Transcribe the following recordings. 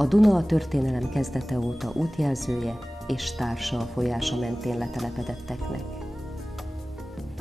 A Duna a történelem kezdete óta útjelzője és társa a folyása mentén letelepedetteknek.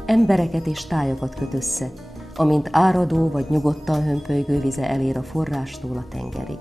Embereket és tájakat köt össze, amint áradó vagy nyugodtan hömpölygő vize elér a forrástól a tengerig.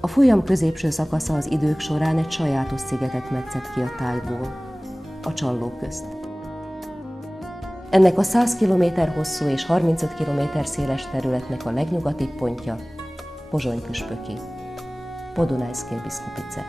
A folyam középső szakasza az idők során egy sajátos szigetet metszett ki a tájból, a csalló közt. Ennek a 100 km hosszú és 35 km széles területnek a legnyugatibb pontja Pozsony püspöki, Podunajszké Biszkupice.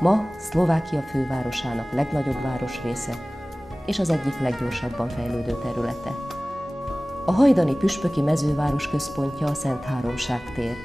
Ma Szlovákia fővárosának legnagyobb városrésze és az egyik leggyorsabban fejlődő területe. A hajdani püspöki mezőváros központja a Szent Háromság tér.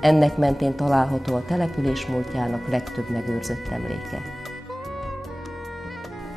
Ennek mentén található a település múltjának legtöbb megőrzött emléke.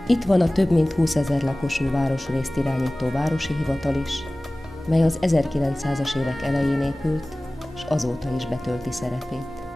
Itt van a több mint 20 ezer lakosú városrészt irányító városi hivatal is, mely az 1900-as évek elején épült, és azóta is betölti szerepét.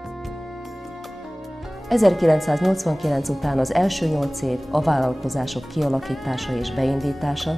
1989 után az első nyolc év a vállalkozások kialakítása és beindítása,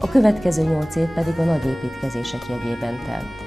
a következő nyolc év pedig a nagy építkezések jegyében telt.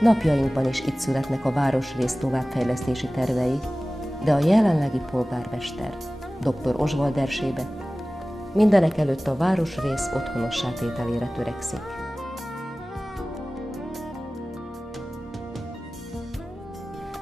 Napjainkban is itt születnek a városrész továbbfejlesztési tervei, de a jelenlegi polgármester, dr. Oswald Erzsébet, mindenek előtt a városrész otthonossá tételére törekszik.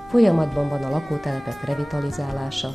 Folyamatban van a lakótelepek revitalizálása,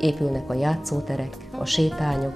épülnek a játszóterek, a sétányok,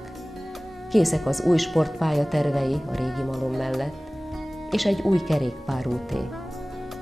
készek az új sportpálya tervei a régi malom mellett, és egy új kerékpárúté,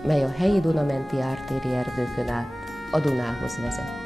mely a helyi Dunamenti ártéri erdőkön át a Dunához vezet.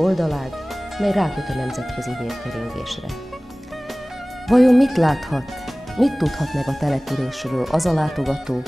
Oldalág, mely ráköt a nemzetközi vérkeringésre. Vajon mit láthat, mit tudhat meg a településről az a látogató,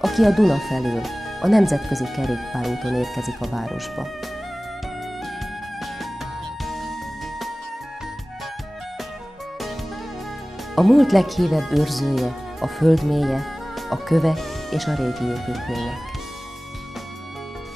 aki a Duna felől, a nemzetközi kerékpárúton érkezik a városba? A múlt leghívebb őrzője, a földmélye, a kövek és a régi építmények.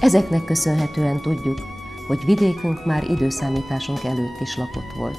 Ezeknek köszönhetően tudjuk, hogy vidékünk már időszámításunk előtt is lakott volt.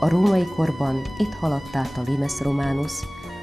A római korban itt haladt át a Limes Romanus,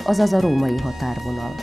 azaz a római határvonal.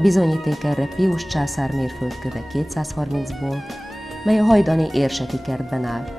Bizonyíték erre Pius császár mérföldköve 230-ból, mely a hajdani érseki kertben állt.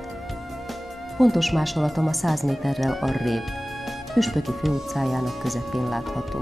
Pontos másolatom a 100 méterrel arrébb, Püspöki főutcájának közepén látható.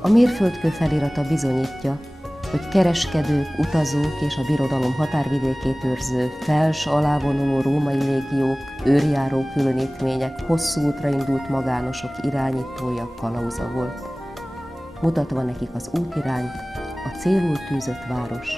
A mérföldkő felirata bizonyítja, hogy kereskedők, utazók és a birodalom határvidékét őrző, fels alávonuló római légiók, őrjáró különítmények, hosszú útra indult magánosok irányítója, kalauza volt. Mutatva nekik az útirányt, a célul tűzött város,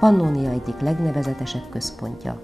Pannonia egyik legnevezetesebb központja,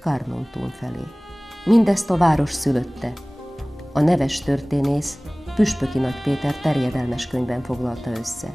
Karnontún felé. Mindezt a város szülötte. A neves történész Püspöki Nagy Péter terjedelmes könyvben foglalta össze.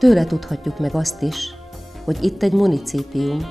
Tőle tudhatjuk meg azt is, hogy itt egy municípium,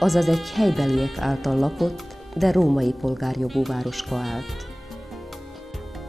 azaz egy helybeliek által lakott, de római polgárjogú városka állt.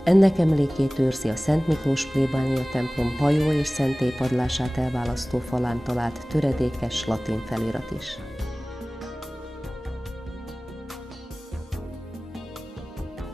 Ennek emlékét őrzi a Szent Miklós plébánia templom hajó és szentélypadlását elválasztó falán talált töredékes latin felirat is.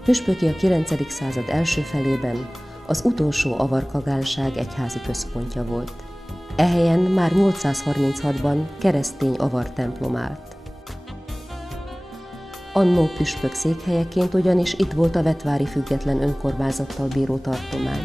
Püspöki a 9. század első felében az utolsó avarkagánság egyházi központja volt. Ehelyen már 836-ban keresztény avar templom állt. Annó püspök székhelyeként ugyanis itt volt a vetvári független önkormányzattal bíró tartomány.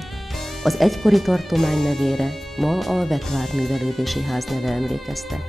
Az egykori tartomány nevére ma a Vetvár Művelődési Ház neve emlékeztet.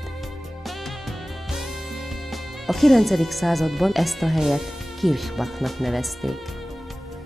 A 9. században ezt a helyet Kirchbachnak nevezték,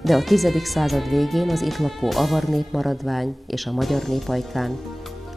de a 10. század végén az itt lakó avar népmaradvány és a magyar népajkán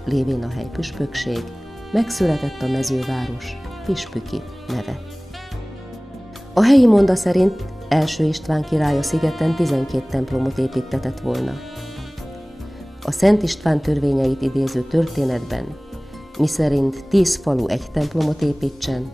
lévén a hely püspökség, megszületett a mezőváros Pispüki neve. A helyi monda szerint első István király a szigeten 12 templomot építetett volna. A Szent István törvényeit idéző történetben, miszerint tíz falu egy templomot építsen,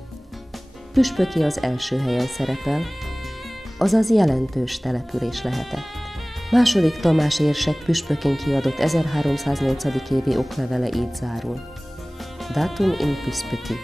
Püspöki az első helyen szerepel, azaz jelentős település lehetett. Második Tamás érsek püspökén kiadott 1308. évi oklevele így zárul. Datum in püspöki,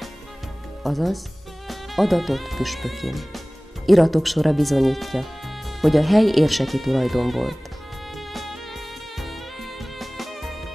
azaz adatot püspökén. Iratok sora bizonyítja, hogy a hely érseki tulajdon volt.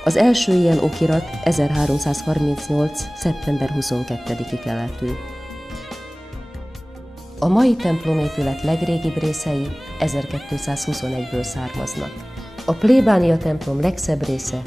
Az első ilyen okirat 1338. szeptember 22-i keletű. A mai templomépület legrégibb részei 1221-ből származnak. A plébánia templom legszebb része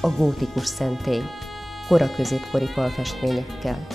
a gótikus szentély, kora középkori falfestményekkel.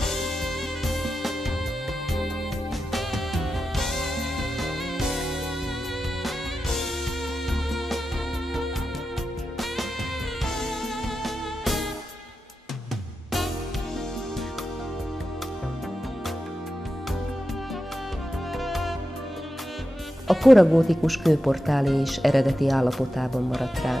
A koragótikus kőportálé is eredeti állapotában maradt rá.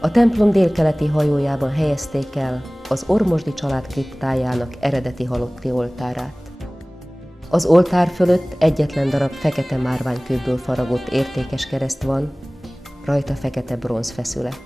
A templom délkeleti hajójában helyezték el az Ormosdi család kriptájának eredeti halotti oltárát. Az oltár fölött egyetlen darab fekete márványkőből faragott értékes kereszt van, rajta fekete bronzfeszület.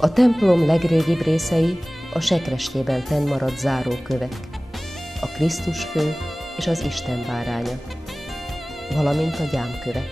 A templom legrégibb részei a sekrestjében fennmaradt zárókövek, a Krisztus fő és az Isten báránya, valamint a gyámkövek.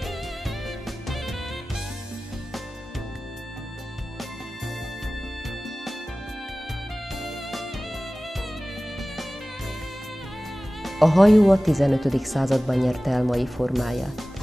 A hajó a 15. században nyerte el mai formáját.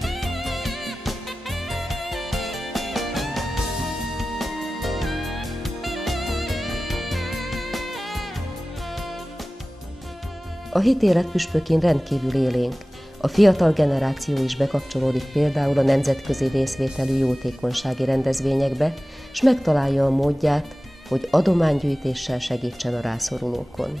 A hitélet püspökén rendkívül élénk. A fiatal generáció is bekapcsolódik például a nemzetközi részvételű jótékonysági rendezvényekbe, és megtalálja a módját, hogy adománygyűjtéssel segítsen a rászorulókon.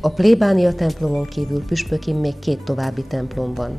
A plébánia templomon kívül püspökin még két további templom van.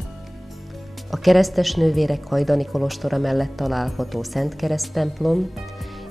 A keresztes nővérek hajdani kolostora mellett található Szent Kereszt templom,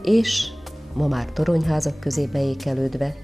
és ma már toronyházak közé beékelődve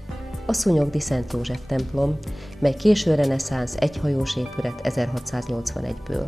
a Szunyogdi Szent József templom, mely késő reneszánsz egyhajós épület 1681-ből.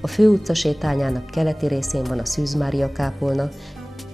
A főutca sétányának keleti részén van a Szűz Mária kápolna,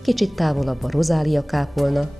kicsit távolabb a Rozália kápolna,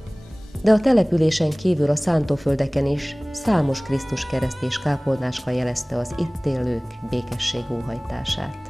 de a településen kívül a szántóföldeken is számos Krisztus kereszt és kápolnáska jelezte az itt élők békesség óhajtását.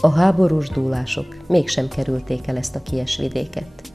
A háborús dúlások mégsem kerülték el ezt a kies vidéket.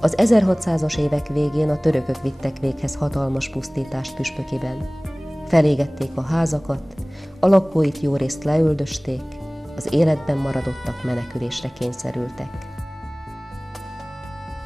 Az 1600-as évek végén a törökök vittek véghez hatalmas pusztítást püspökiben. Felégették a házakat, a lakóit jó részt leöldösték, az életben maradottak menekülésre kényszerültek.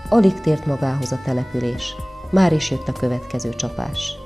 Alig tért magához a település, már is jött a következő csapás.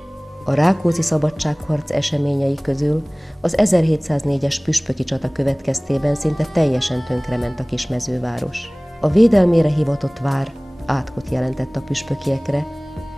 A Rákóczi szabadságharc eseményei közül az 1704-es püspöki csata következtében szinte teljesen tönkrement a kismezőváros. A védelmére hivatott vár átkot jelentett a püspökiekre,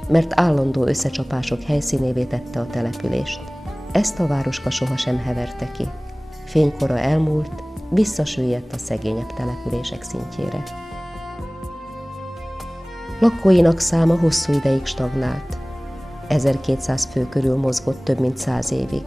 mert állandó összecsapások helyszínévé tette a települést. Ezt a városka sohasem heverte ki. Fénykora elmúlt, visszasüllyedt a szegényebb települések szintjére. Lakóinak száma hosszú ideig stagnált. 1200 fő körül mozgott több mint száz évig.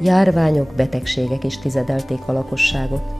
Járványok, betegségek is tizedelték a lakosságot.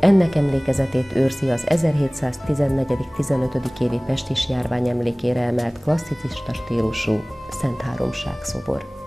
Ennek emlékezetét őrzi az 1714-15. évi pestis járvány emlékére emelt klasszicista stílusú Szent Háromság szobor.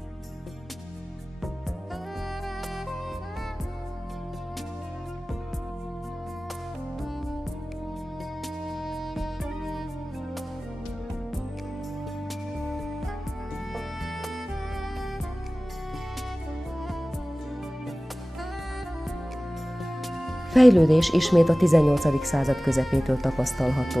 Fejlődés ismét a 18. század közepétől tapasztalható.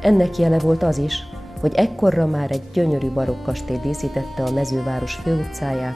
Ennek jele volt az is, hogy ekkorra már egy gyönyörű barokk kastély díszítette a mezőváros főutcáját,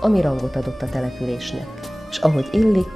ami rangot adott a településnek. És ahogy illik,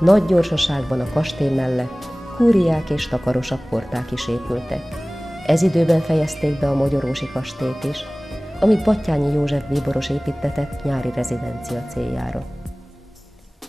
nagy gyorsaságban a kastély mellett kúriák és takarosabb porták is épültek. Ez időben fejezték be a Magyarósi kastélyt is, amit Battyányi József bíboros építetett nyári rezidencia céljára.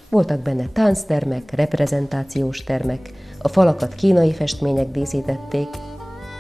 Voltak benne tánctermek, reprezentációs termek, a falakat kínai festmények díszítették,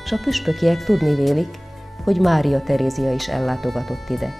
és a püspökiek tudni vélik, hogy Mária Terézia is ellátogatott ide.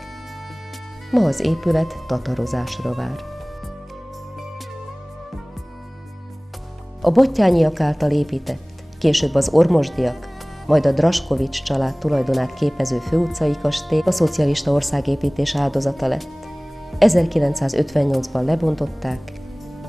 Ma az épület tatarozásra vár. A bottyányiak által épített, később az ormosdiak, majd a Draskovics család tulajdonát képező főutcai kastély a szocialista országépítés áldozata lett. 1958-ban lebontották,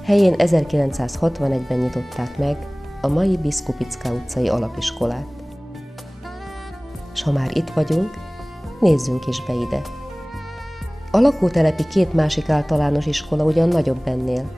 helyén 1961-ben nyitották meg a mai Biszkupická utcai alapiskolát. És ha már itt vagyunk, nézzünk is be ide. A lakótelepi két másik általános iskola ugyan nagyobb ennél,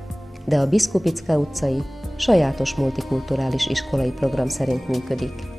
de a Biszkupická utcai sajátos multikulturális iskolai program szerint működik.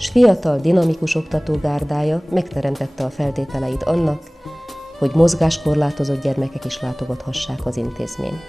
S fiatal, dinamikus oktatógárdája megteremtette a feltételeit annak, hogy mozgáskorlátozott gyermekek is látogathassák az intézményt.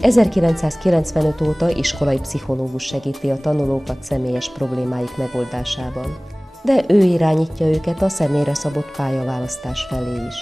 1995 óta iskolai pszichológus segíti a tanulókat személyes problémáik megoldásában, de ő irányítja őket a személyre szabott pályaválasztás felé is.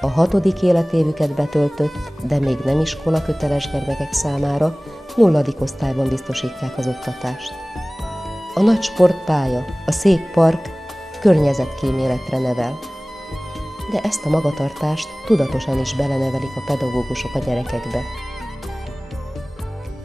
A hatodik életévüket betöltött, de még nem iskola köteles gyermekek számára nulladik osztályban biztosítják az oktatást. A nagy sportpálya, a szép park környezetkíméletre nevel. De ezt a magatartást tudatosan is belenevelik a pedagógusok a gyerekekbe.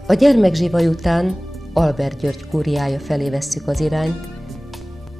A gyermekzsivaj után Albert György kúriája felé vesszük az irányt,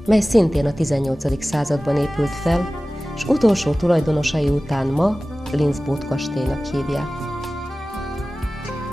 mely szintén a 18. században épült fel, és utolsó tulajdonosai után ma Linzbót kastélynak hívják.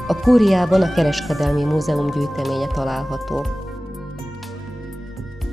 A kúriában a Kereskedelmi Múzeum gyűjteménye található.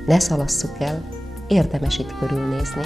Ne szalasszuk el, érdemes itt körülnézni.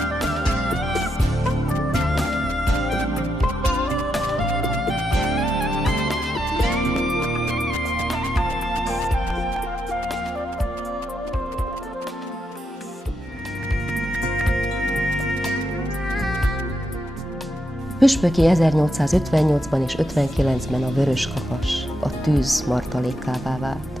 Püspöki 1858-ban és 59-ben a vörös kakas, a tűz martalékává vált.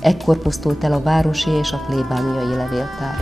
Ekkor pusztult el a városi és a plébániai levéltár.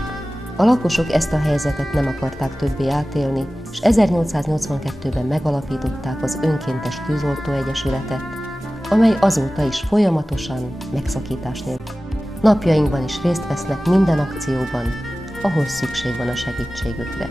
A lakosok ezt a helyzetet nem akarták többé átélni, és 1882-ben megalapították az Önkéntes Tűzoltó Egyesületet, amely azóta is folyamatosan megszakítás nélkül. Napjainkban is részt vesznek minden akcióban, ahol szükség van a segítségükre.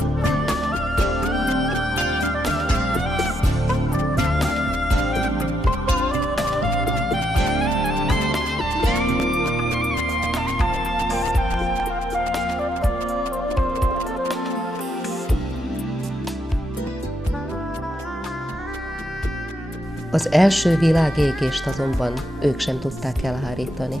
Az első világégést azonban ők sem tudták elhárítani.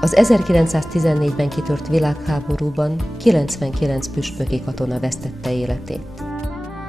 Az 1914-ben kitört világháborúban 99 püspöki katona vesztette életét.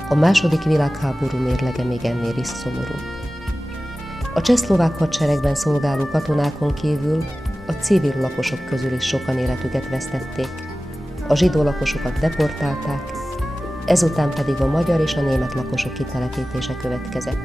A második világháború mérlege még ennél is szomorú. A csehszlovák hadseregben szolgáló katonákon kívül a civil lakosok közül is sokan életüket vesztették. A zsidó lakosokat deportálták, ezután pedig a magyar és a német lakosok kitelepítése következett.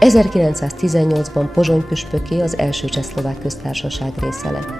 ...1918-ban Pozsony püspöké az első csehszlovák köztársaság része lett.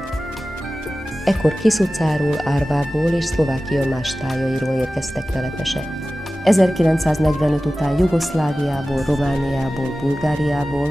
Ekkor Kiszucáról, Árvából és Szlovákia más tájairól érkeztek telepesek. 1945 után Jugoszláviából, Romániából, Bulgáriából,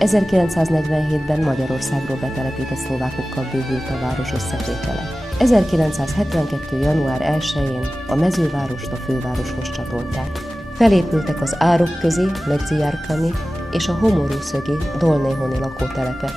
1947-ben Magyarországról betelepített szlovákokkal bővült a város összetétele. 1972. január 1-én a mezővárost a fővároshoz csatolták. Felépültek az árok közé Medzijárkani és a homorúszögi Dolnéhoni lakótelepe.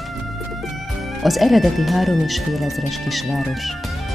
Az eredeti három és fél ezres kisváros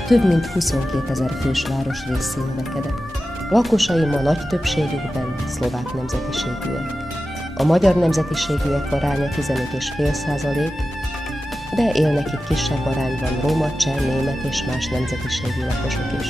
több mint 22 ezer fős város részé növekedett. Lakosai ma nagy többségükben szlovák nemzetiségűek. A magyar nemzetiségűek aránya 15,5 százalék, de élnek itt kisebb arányban roma, cseh, német és más nemzetiségű lakosok is.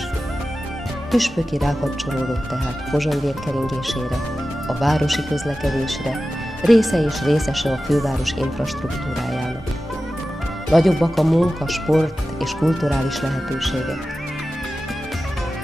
Püspöki rákapcsolódott tehát Pozsony vérkeringésére, a városi közlekedésre, része és részese a főváros infrastruktúrájának. Nagyobbak a munka, sport és kulturális lehetőségek,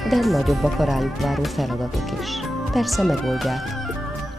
de nagyobbak a rájuk váró feladatok is. Persze megoldják,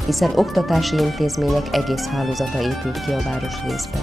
hiszen oktatási intézmények egész hálózata épült ki a városrészben.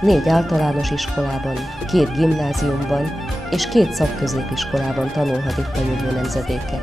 Négy általános iskolában, két gimnáziumban és két szakközépiskolában tanulhat itt a jövő nemzedéke.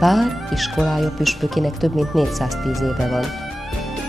Bár iskolája püspökének több mint 410 éve van,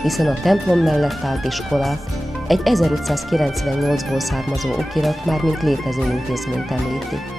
hiszen a templom mellett állt iskolát egy 1598-ból származó okirat már mint létező intézményt említi.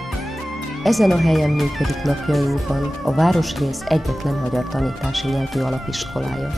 Ezen a helyen működik napjainkban a városrész egyetlen magyar tanítási nyelvű alapiskolája.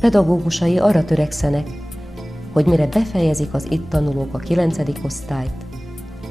Pedagógusai arra törekszenek, hogy mire befejezik az itt tanulók a 9. osztályt,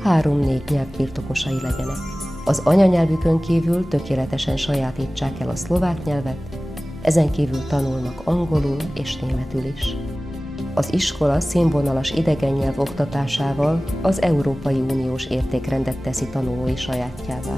három-négy nyelv birtokosai legyenek. Az anyanyelvükön kívül tökéletesen sajátítsák el a szlovák nyelvet, ezen kívül tanulnak angolul és németül is. Az iskola színvonalas idegen nyelv oktatásával az Európai Uniós értékrendet teszi tanulói sajátjává.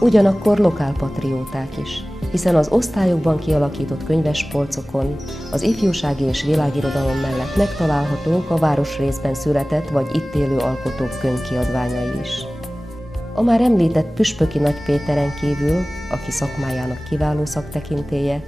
Ugyanakkor lokálpatrióták is, hiszen az osztályokban kialakított könyvespolcokon az ifjúsági és világirodalom mellett megtalálhatók a városrészben született vagy itt élő alkotók könyvkiadványai is. A már említett Püspöki Nagy Péteren kívül, aki szakmájának kiváló szaktekintéje,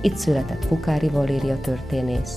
itt született Pukári Valéria történész,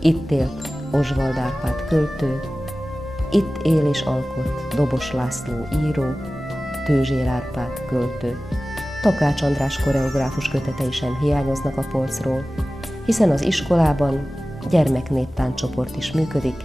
itt élt Osvald Árpád költő, itt él és alkot Dobos László író, Tőzsér Árpád költő, Takács András koreográfus kötetei sem hiányoznak a polcról, hiszen az iskolában gyermeknéptánccsoport is működik,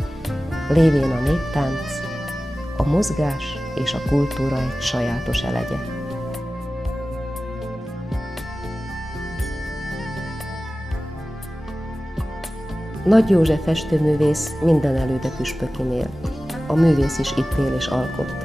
lévén a néptánc, a mozgás és a kultúra egy sajátos elegye. Nagy József festőművész minden előde püspökinél. A művész is itt él és alkot.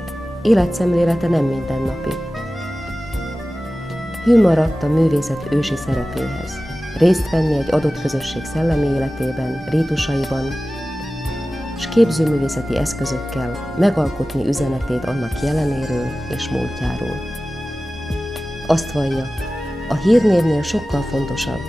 Életszemlélete nem mindennapi, Hű maradt a művészet ősi szerepéhez. Részt venni egy adott közösség szellemi életében, rítusaiban, és képzőművészeti eszközökkel megalkotni üzenetét annak jelenéről és múltjáról. Azt vallja, a hírnévnél sokkal fontosabb,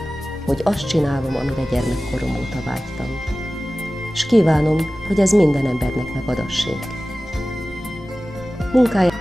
hogy azt csinálom, amire gyermekkorom óta vágytam. És kívánom, hogy ez minden embernek megadassék. Munkája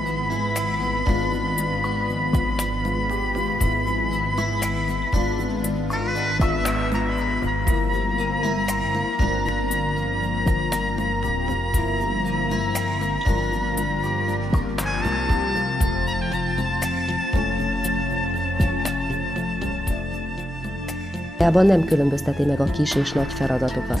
Ában nem különbözteti meg a kis és nagy feladatokat.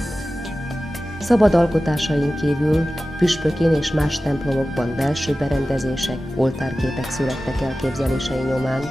Szabad alkotásaink kívül püspökén és más templomokban belső berendezések, oltárképek születtek elképzelései nyomán,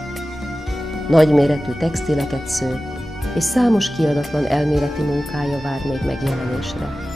nagyméretű textileket sző, és számos kiadatlan elméleti munkája vár még megjelenésre.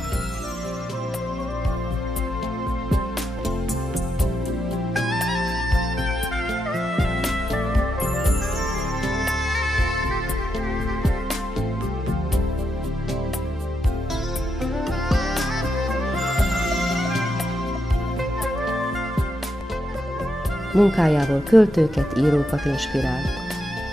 Munkájával költőket, írókat inspirált,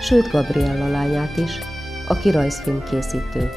sőt Gabriella lányát is, aki rajzfilm készítő,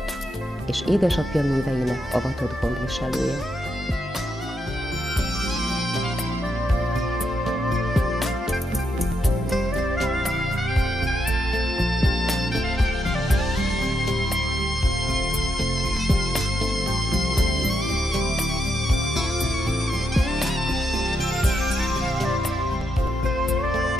és édesapja műveinek avatott gondviselője.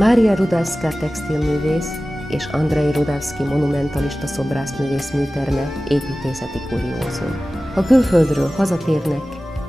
Mária Rudavska textilművész és Andrei Rudavski monumentalista szobrászművész műterme építészeti kuriózum. Ha külföldről hazatérnek,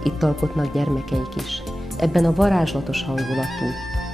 itt alkotnak gyermekeik is, ebben a varázslatos hangulatú,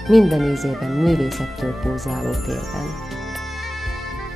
minden ízében művészettől pulzáló térben.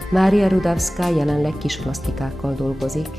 Mária Rudavska jelenleg kis plastikákkal dolgozik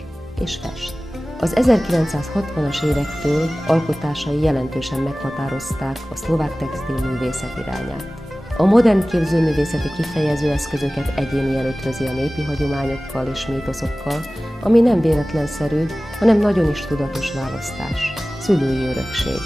és fest. Az 1960-as évektől alkotásai jelentősen meghatározták a szlovák textilművészet irányát. A modern képzőművészeti kifejező eszközöket egyéni ötvözi a népi hagyományokkal és mítoszokkal, ami nem véletlenszerű, hanem nagyon is tudatos választás, szülői örökség.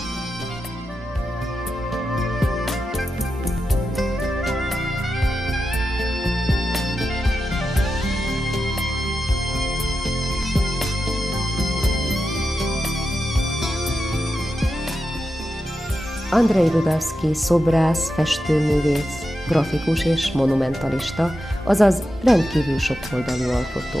Andrei Rudavsky szobrász, festőművész, grafikus és monumentalista, azaz rendkívül sokoldalú alkotó.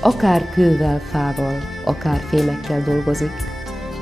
Akár kővel, fával, akár fémekkel dolgozik,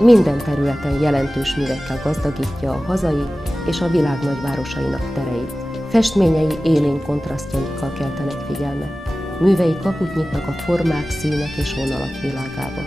minden területen jelentős művekkel gazdagítja a hazai és a világ nagyvárosainak tereit. Festményei élénk kontrasztjaikkal keltenek figyelmet. Művei kaput nyitnak a formák, színek és vonalak világába.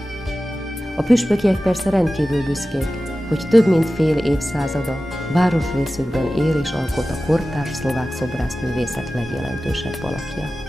A püspökiek persze rendkívül büszkék, hogy több mint fél évszázada városrészükben él és alkot a kortárs szlovák szobrászművészet legjelentősebb alakja.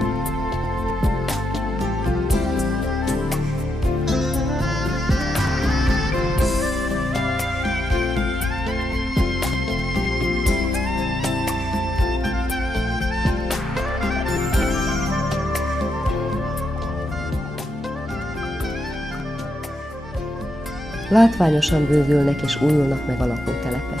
Látványosan bővülnek és újulnak meg a lakótelepek.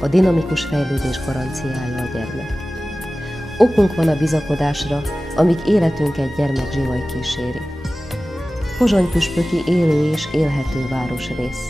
A dinamikus fejlődés garanciája a gyermek. Okunk van a bizakodásra, amíg életünket gyermek zsivaj kíséri. Pozsonypüspöki élő és élhető városrész.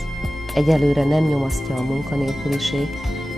Egyelőre nem nyomasztja a munkanélküliség,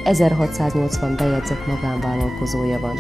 1680 bejegyzett magánvállalkozója van,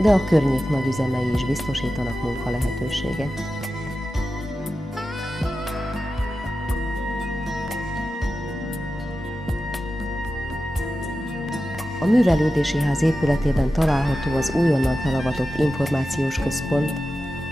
de a környék nagy üzemei is biztosítanak munkalehetőséget. A Művelődési Ház épületében található az újonnan felavatott információs központ,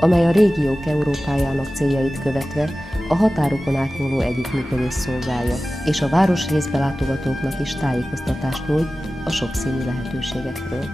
amely a régiók Európájának céljait követve a határokon átnyúló együttműködés szolgálja, és a városrészbe látogatóknak is tájékoztatást nyújt a sokszínű lehetőségekről.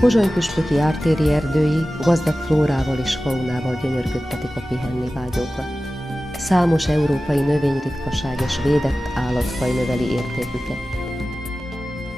Pozsonyküspöki ártéri erdői gazdag flórával és faunával gyönyörködtetik a pihenni vágyókat. Számos európai növényritkaság és védett állatfaj növeli értéküket.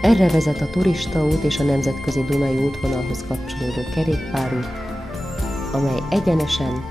Erre vezet a turistaút és a nemzetközi Dunai útvonalhoz kapcsolódó kerékpárút, amely egyenesen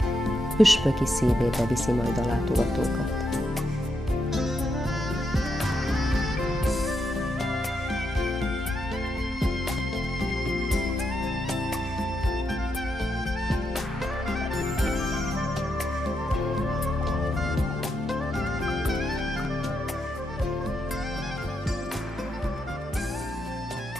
püspöki szívébe viszi majd a látogatókat.